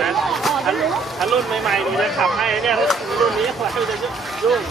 รุ่นใหม่ๆดูจะขับให้เนี่ยรุ่นนี้ขวาจะรุ่น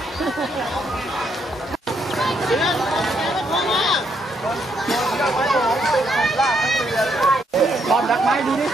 บอมดักไม้ดูดิ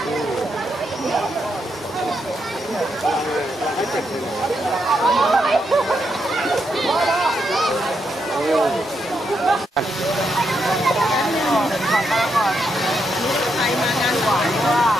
หา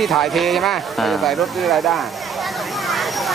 ที่ถ่ายเทใช่ไหมใส่รถหรืออะไรได้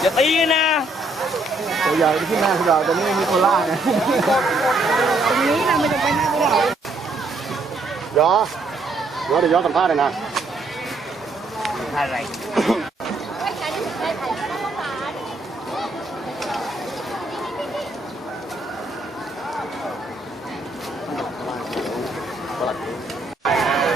อย่าตีนะตัวใหญ่ที่หน้าเราตอนนี้มีโคล่าไงตรงนี้นะไม่ต้องไปหน้าไม่ได้ย้อย้อเดี๋ยวย้อสัมภาษณ์เลยนะ อะไร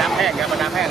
น้ำแห้งครับ น้ำแห้ง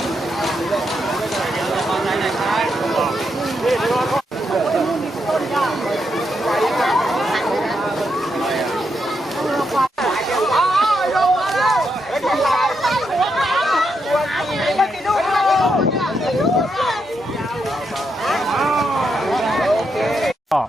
ก็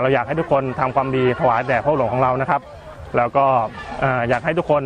เราอยากให้ทุกคนทำความดีถวายแด่พระหลวงของเรานะครับ แล้วก็อ่าอยากให้ทุกคน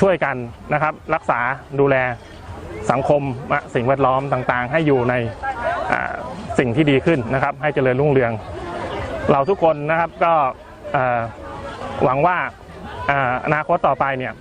ช่วยกันนะครับ รักษาดูแล สังคมสิ่งแวดล้อมต่างๆ ให้อยู่ในสิ่งที่ดีขึ้นนะครับ ให้เจริญรุ่งเรือง เราทุกคนนะครับก็หวังว่าอนาคตต่อไปเนี่ย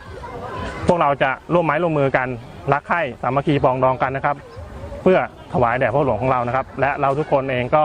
พวกเราจะร่วมไม้ร่วมมือกันรักใคร่สามัคคีปองดองกันนะครับ เพื่อถวายแด่พ่อหลวงของเรานะครับ และเราทุกคนเองก็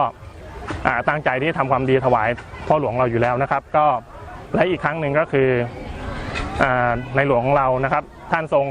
ตั้งใจที่จะทำความดีถวายพ่อหลวงเราอยู่แล้วนะครับ ก็และอีกครั้งหนึ่งก็คืออในหลวงของเรานะครับ ท่านทรง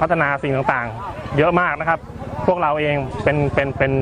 พัฒนาสิ่งต่างๆ เยอะมากนะครับ พวกเราเองเป็นเป็นเป็น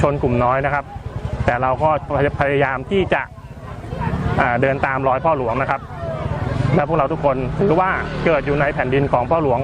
ชนกลุ่มน้อยนะครับ แต่เราก็พยายามที่จะเดินตามรอยพ่อหลวงนะครับ และพวกเราทุกคนถือว่าเกิดอยู่ในแผ่นดินของพ่อหลวง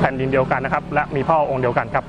แผ่นดินเดียวกันนะครับ และมีพ่อองค์เดียวกันครับ